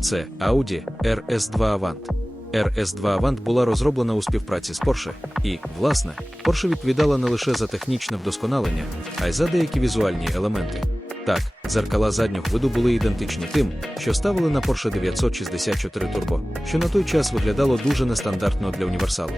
Це Audi RS2 Avant. RS2 Avant була розроблена у співпраці з Porsche, і, власне, Porsche відповідала не лише за технічне вдосконалення, а й за деякі візуальні елементи. Так, зеркала заднього виду були ідентичні тим, що ставили на Porsche 964 Turbo, що на той час виглядало дуже нестандартно для універсалу.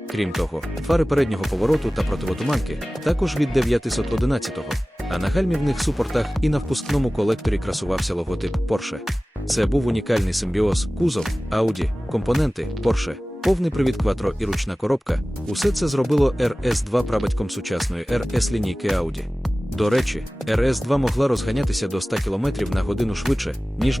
Крім того, фари переднього повороту та противотуманки також від 911-го, а на гальмівних супортах і на впускному колекторі красувався логотип Porsche. Це був унікальний симбіоз, кузов, Audi, компоненти, Porsche, повний привід кватро і ручна коробка. Усе це зробило RS2 прабатьком сучасної RS лінійки Audi. До речі, RS2 могла розганятися до 100 км на годину швидше, ніж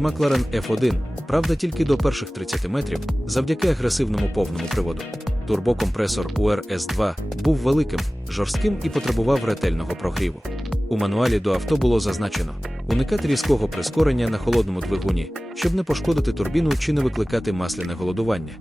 McLaren F1, правда тільки до перших 30 метрів, завдяки агресивному повному приводу. Турбокомпресор у RS2 був великим, жорстким і потребував ретельного прогріву. У мануалі до авто було зазначено уникати різкого прискорення на холодному двигуні, щоб не пошкодити турбіну чи не викликати масляне голодування.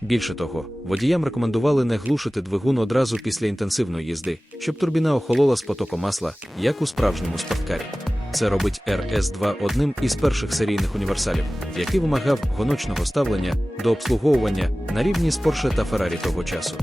Більше того, водіям рекомендували не глушити двигун одразу після інтенсивної їзди, щоб турбіна охолола з потоком масла, як у справжньому спорткарі. Це робить RS2 одним із перших серійних універсалів, який вимагав гоночного ставлення до обслуговування на рівні з Porsche та Ferrari того часу.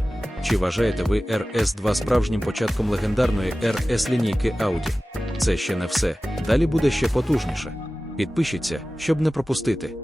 Чи вважаєте ви RS2 справжнім початком легендарної RS лінійки Audi? Це ще не все. Далі буде ще потужніше. Підпишіться, щоб не пропустити.